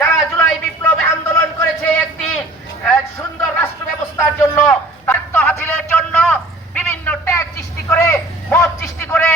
যারা জুলাই বিপ্লবে আন্দোলন করেছে একটি সুন্দর রাষ্ট্র ব্যবস্থার জন্য তাত্ত্ব হাসিলের জন্য বিভিন্ন ট্যাগ সৃষ্টি করে, মত সৃষ্টি করে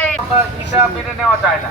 এই এটা মেনে নেওয়া যায় না।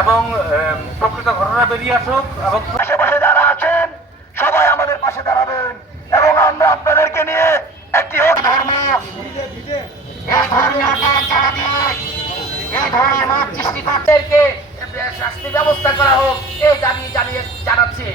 এবং প্রকৃত ঘটনা বেরিয়ে আসুক, এবং আশেপাশে যারা আছেন সবাই আমাদের পাশে দাঁড়াবেন এবং আমরা আপনাদেরকে নিয়ে একটি হোক ধর্ম এই ধর্মীয় ট্যাগ যারা দিয়ে শাস্তি ব্যবস্থা করা হোক এই দাবি জানিয়ে জানাচ্ছি।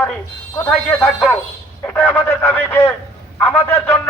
পারি কোথায় গিয়ে থাকব? এটাই আমাদের দাবি যে আমাদের জন্য